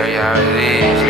tell you how it is.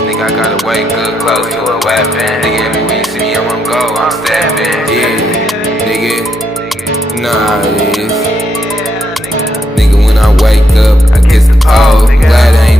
Nigga, I gotta wake up close to a weapon. Nigga, everywhere you see me, I'm on go, I'm stepping. Yeah, nigga, how it is. Nigga, when I wake up, I kiss the pole. Glad I ain't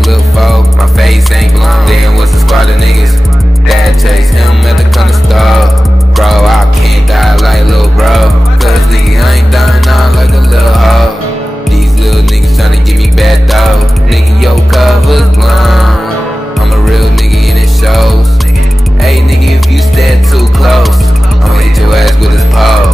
Hey nigga, if you stand too close, I'ma hit your ass with this pole.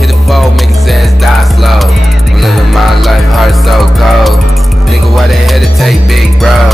Hit the phone, make his ass die slow. I'm living my life, heart so cold. Nigga, why they hesitate, big bro?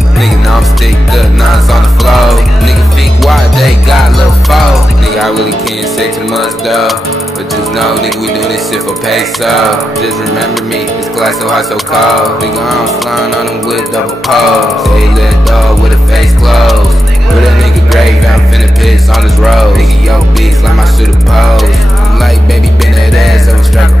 Nigga, now I'm sticked up, it's on the floor. Nigga, think why they got little foe. Nigga, I really can't say too much though. But just know, nigga, we do this shit for peso. Just remember me, this glass so hot, so cold. Nigga, I'm flying on them with double poles. Say let dog with a face closed. With a nigga grave, I'm finna piss on this road. Nigga, yo, bitch, like my shooter pose. I'm like, baby, bend that ass over, strike a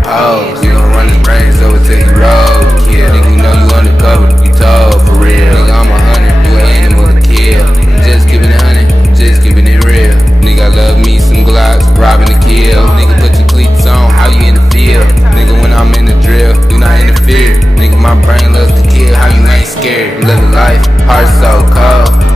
pose. You gon' run his brains over till he roll. Yeah, nigga, you know you undercover, you told for real. Nigga, I'm a hundred, you an animal to kill. Just giving it hundred, just giving it real. Nigga, I love me some Glocks, robbing to kill. Nigga, put your cleats on, how you in the field? Nigga, when I'm in the drill, do not interfere. Nigga, my brain loves to kill, how you ain't scared? Living life, heart so cold.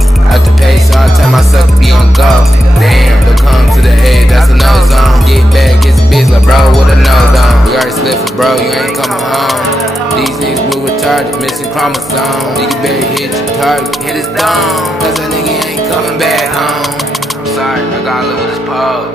Pace, I to be on go. Damn, don't come to the head, that's a no zone. Get back, get some bitch like bro, with a no dome. We already slipped for bro, you ain't coming home. These niggas will retarded, missing chromosome. Nigga better hit your target, hit his dome. Cause that nigga ain't coming back home. I'm sorry, I gotta live with this pole.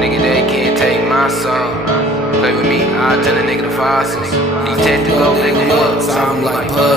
Nigga, they can't take my soul. Play with me, I'll turn a nigga to fossils. To go, nigga, up. Sound like puzzles.